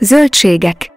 Zöldségek.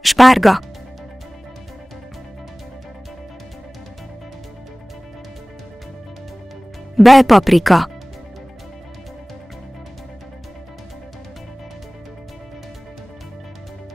Spárga. Belpaprika.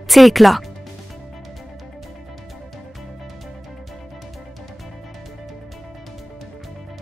Cékla.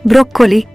Brokkoli.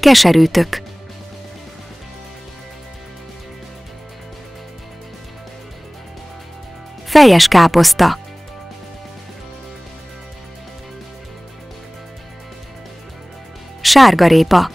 Keserűtök. Fejes káposzta. Sárgarépa.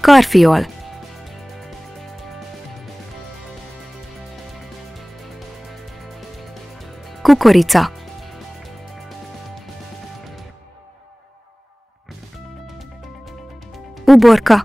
Karfiol. Kukorica. Uborka.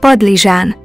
Padlizsán.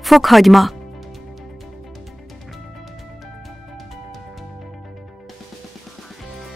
Fokhagyma.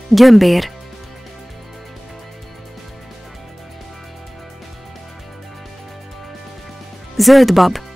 Gyömbér. Zöldbab.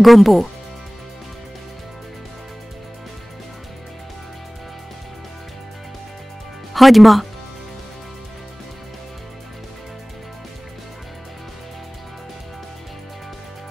Gombó. Hagyma.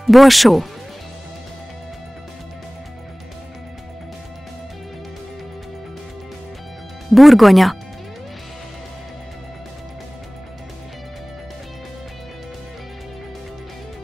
Borsó. Burgonya.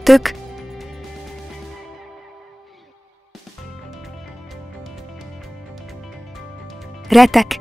Tök. Retek.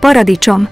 Paradicsom.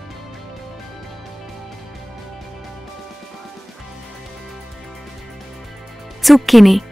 Cukkini.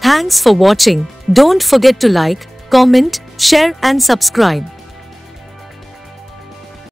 Thanks for watching. Don't forget to like, comment, share and subscribe.